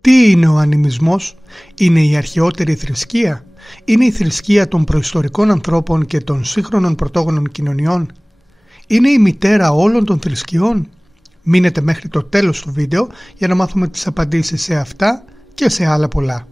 Τι είναι ο ανιμισμός; Είναι η αρχαιότερη θρησκεία; Είναι η θρησκεία των προϊστορικών ανθρώπων και των σύγχρονων πρωτόγονων κοινωνιών; Είναι η μητέρα όλων των θρησκειών; Μείνετε μέχρι το τέλος του βίντεο για να μάθουμε τις απαντήσεις σε αυτά και σε άλλα πολλά.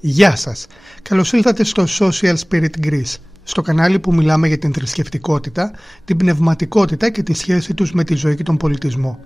Γεια σας! Καλώς ήλθατε στο Social Spirit Greece, στο κανάλι που μιλάμε για την θρησκευτικότητα, την πνευματικότητα και τη σχέση τους με τη ζωή και τον πολιτισμό.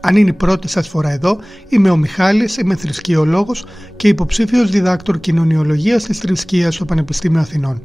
Αν είναι η πρώτη σας φορά εδώ, είμαι ο Μιχάλης, είμαι θρησκειολόγος και υποψήφιος διδάκτορ κοινωνιολογίας της θρησκείας στο Πανεπιστήμιο Αθηνών.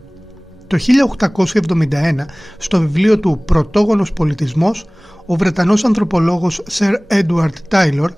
Το 1871, στο βιβλίο του «Πρωτόγονος πολιτισμός», ο Βρετανός ανθρωπολόγος Sir Edward Taylor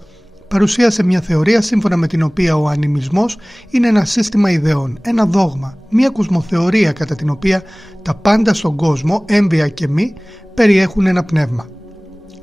παρουσίασε μια θεωρία σύμφωνα με την οποία ο ανιμισμός είναι ένα σύστημα ιδεών, ένα δόγμα, μια κοσμοθεωρία κατά την οποία τα πάντα στον κόσμο, έμβια και μη, περιέχουν ένα πνεύμα.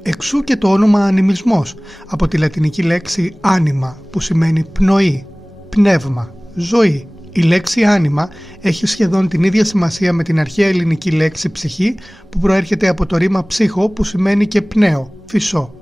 Εξού και το όνομα ανιμισμός από τη λατινική λέξη άνιμα που σημαίνει πνοή, πνεύμα, ζωή. Η λέξη άνιμα έχει σχεδόν την ίδια σημασία με την αρχαία ελληνική λέξη ψυχή που προέρχεται από το ρήμα ψύχο που σημαίνει και πνέο, φυσό.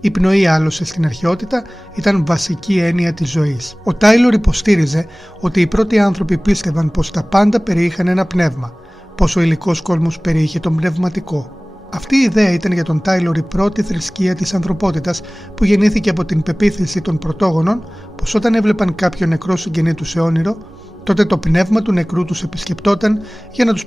Η πνοή άλλωστε στην αρχαιότητα ήταν βασική έννοια της ζωής. Ο Τάιλορ υποστήριζε ότι οι πρώτοι άνθρωποι πίστευαν πως τα πάντα περιείχαν ένα πνεύμα, πως ο υλικός κόσμος περιείχε τον πνευματικό. Αυτή η ιδέα ήταν για τον Τάιλορ η πρώτη θρησκεία της ανθρωπότητας που γεννήθηκε από την πεποίθηση των πρωτόγονων πως όταν έβλεπαν κάποιο νεκρό συγγενή του σε όνειρο, τότε το πνεύμα του νεκρού τους επισκεπτόταν για να τους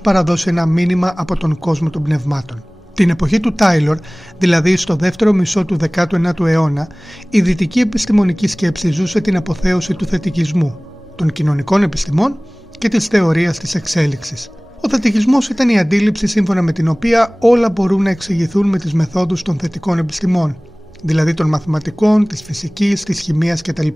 παραδώσει ένα μήνυμα από τον κόσμο των πνευμάτων. Την εποχή του Τάιλορ, δηλαδή στο δεύτερο μισό του 19ου αιώνα, η δυτική επιστημονική σκέψη ζούσε την αποθέωση του θετικισμού, των κοινωνικών επιστημών και της θεωρίας της εξέλιξης. Ο θετικισμός ήταν η αντίληψη σύμφωνα με την οποία όλα μπορούν να εξηγηθούν με τις μεθόδους των θετικών επιστημών, δηλαδή των μαθηματικών, της φυσικής, της χημίας κτλ.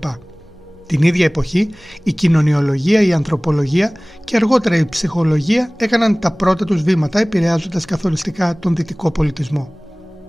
Την ίδια εποχή η κοινωνιολογία, η ανθρωπολογία και αργότερα η ψυχολογία έκαναν τα πρώτα τους βήματα επηρεάζοντας καθοριστικά τον δυτικό πολιτισμό.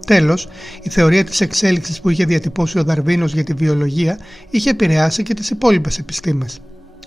Τέλος, η θεωρία της εξέλιξης που είχε διατυπώσει ο Δαρβίνος για τη βιολογία είχε επηρεάσει και τις υπόλοιπες επιστήμες.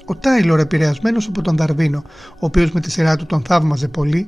Ο Τάιλορ, επηρεασμένος από τον Δαρβίνο, ο οποίος με τη σειρά του τον θαύμαζε πολύ,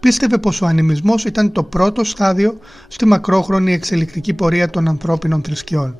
πίστευε πως ο ανημισμός ήταν το πρώτο στάδιο στη μακρόχρονη εξελικτική πορεία των ανθρώπινων θρησκειών.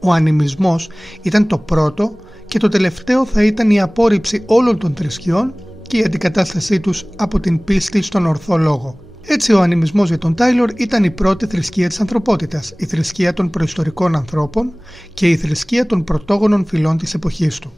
Ο ανημισμός ήταν το πρώτο και το τελευταίο θα ήταν η απόρριψη όλων των θρησκειών και η αντικατάστασή τους από την πίστη στον ορθό λόγο. Έτσι ο ανημισμός για τον Τάιλορ ήταν η πρώτη θρησκεία της ανθρωπότητας, η θρησκεία των προϊστορικών ανθρώπων και η θρησκεία των πρωτόγονων φυλών της εποχής του.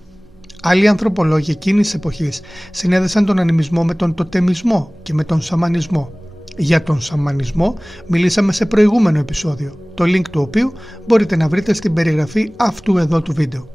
Άλλοι ανθρωπολόγοι εκείνης τη εποχής συνέδεσαν τον ανημισμό με τον τοτεμισμό και με τον σαμανισμό. Για τον σαμανισμό μιλήσαμε σε προηγούμενο επεισόδιο, το link του οποίου μπορείτε να βρείτε στην περιγραφή αυτού εδώ του βίντεο.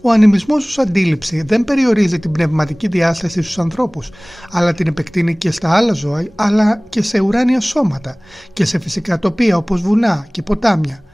Ο ανημισμός ως αντίληψη δεν περιορίζει την πνευματική διάσταση στους ανθρώπους, αλλά την επεκτείνει και στα άλλα ζώα, αλλά και σε ουράνια σώματα και σε φυσικά τοπία όπως βουνά και ποτάμια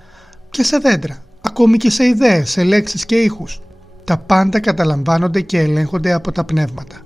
και σε δέντρα, ακόμη και σε ιδέες, σε λέξεις και ήχους τα πάντα καταλαμβάνονται και ελέγχονται από τα πνεύματα.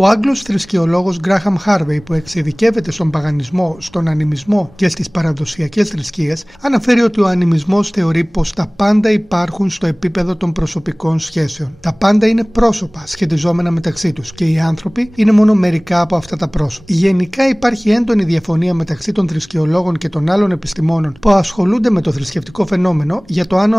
Ο Άγγλος θρησκεολόγος Γκράχαμ Χάρβεϊ που εξειδικεύεται στον παγανισμό, στον ανημισμό και στις παραδοσιακές θρησκείες αναφέρει ότι ο ανημισμός θεωρεί πως τα πάντα υπάρχουν στο επίπεδο των προσωπικών σχέσεων. Τα πάντα είναι πρόσωπα σχετιζόμενα μεταξύ τους και οι άνθρωποι είναι μόνο μερικά από αυτά τα πρόσωπα. Γενικά υπάρχει έντονη διαφωνία μεταξύ των θρησκεολόγων και των άλλων επιστημόνων που ασχολούνται με το θρησκευτικό φαινόμενο για το αν ο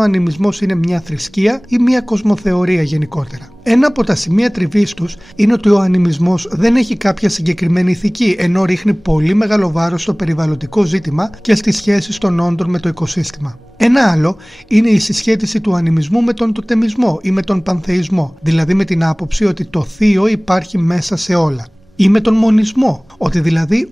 ανημισμός είναι μια θρησκεία ή μια κοσμοθεωρία γενικότερα. Ένα από τα σημεία τριβής τους είναι ότι ο ανημισμό δεν έχει κάποια συγκεκριμένη ηθική, ενώ ρίχνει πολύ μεγάλο βάρος στο περιβαλλοντικό ζήτημα και στις σχέσεις των όντων με το οικοσύστημα. Ένα άλλο είναι η συσχέτιση του ανημισμού με τον τοτεμισμό ή με τον πανθεϊσμό, δηλαδή με την άποψη ότι το θείο υπάρχει μέσα σε όλα. Ή με τον μονισμό, ότι δηλαδή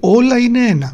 όλα είναι ένα.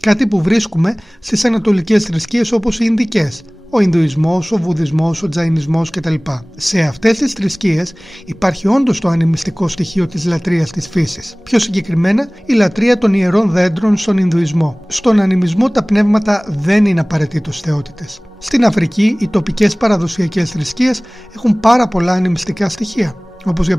Κάτι που βρίσκουμε στις ανατολικές θρησκείες όπως οι Ινδικές, ο Ινδουισμός, ο Βουδισμός, ο Τζαϊνισμός κτλ. Σε αυτές τις θρησκείες υπάρχει όντως το ανεμιστικό στοιχείο της λατρείας της φύσης. Πιο συγκεκριμένα η λατρεία των ιερών δέντρων στον Ινδουισμό. Στον ανεμισμό τα πνεύματα δεν είναι απαραίτητος θεότητες. Στην Αφρική οι τοπικές παραδοσιακές θρησκείες έχουν πάρα πολλά ανεμιστικά στοιχεία, όπως για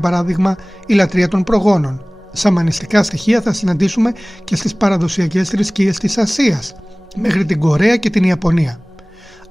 παράδειγμα η λατρεία των προγόνων. Σαμανιστικά στοιχεία θα συναντήσουμε και στις παραδοσιακές θρησκείες της Ασίας, μέχρι την Κορέα και την Ιαπωνία.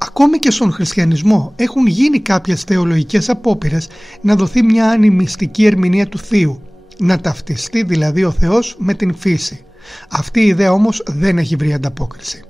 Ακόμη και στον χριστιανισμό έχουν γίνει κάποιες θεολογικές απόπειρες να δοθεί μια ανημιστική ερμηνεία του Θείου, να ταυτιστεί δηλαδή ο Θεός με την φύση. Αυτή η ιδέα όμως δεν έχει βρει ανταπόκριση.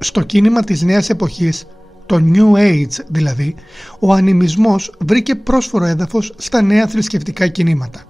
Στο κίνημα της νέας εποχής, το New Age δηλαδή, ο ανιμισμός βρήκε πρόσφορο έδαφος στα νέα θρησκευτικά κινήματα.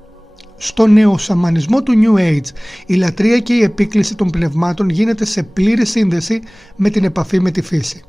Στο νεοσαμανισμό του New Age, η λατρεία και η επίκληση των πνευμάτων γίνεται σε πλήρη σύνδεση με την επαφή με τη φύση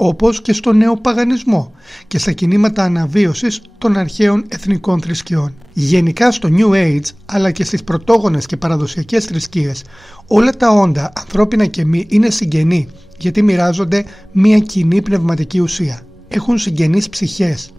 όπως και στο νέο παγανισμό και στα κινήματα αναβίωσης των αρχαίων εθνικών θρησκειών. Γενικά στο New Age αλλά και στις πρωτόγονες και παραδοσιακές θρησκείες όλα τα όντα, ανθρώπινα και μη, είναι συγγενή γιατί μοιράζονται μια κοινή πνευματική ουσία. Έχουν συγγενείς ψυχές.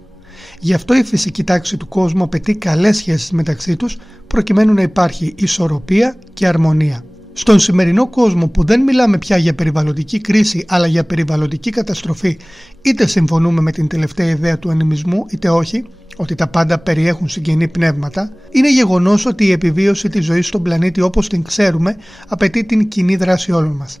Γι' αυτό η φυσική τάξη του κόσμου απαιτεί καλές σχέσεις μεταξύ τους προκειμένου να υπάρχει ισορροπία και αρμονία. Στον σημερινό κόσμο που δεν μιλάμε πια για περιβαλλοντική κρίση αλλά για περιβαλλοντική καταστροφή είτε συμφωνούμε με την τελευταία ιδέα του ανεμισμού είτε όχι ότι τα πάντα περιέχουν συγγενή πνεύματα είναι γεγονός ότι η επιβίωση της ζωής στον πλανήτη όπως την ξέρουμε απαιτεί την κοινή δράση όλων μας.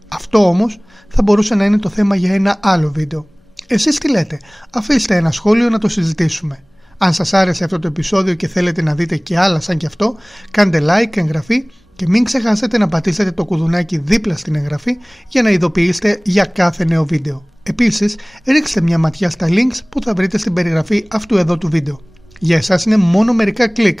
Αυτό όμως θα μπορούσε να είναι το θέμα για ένα άλλο βίντεο. Εσείς τι λέτε, αφήστε ένα σχόλιο να το συζητήσουμε. Αν σας άρεσε αυτό το επεισόδιο και θέλετε να δείτε και άλλα σαν και αυτό, κάντε like, εγγραφή και μην ξεχάσετε να πατήσετε το κουδουνάκι δίπλα στην εγγραφή για να ειδοποιήσετε για κάθε νέο βίντεο. Επίσης, ρίξτε μια ματιά στα links που θα βρείτε στην περιγραφή αυτού εδώ του βίντεο. Για εσάς είναι μόνο μερικά κλικ,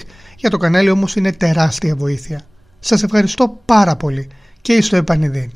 για το κανάλι όμως είναι τεράστια βοήθεια. Σας ευχαριστώ πάρα πολύ και είστε επανειδήν.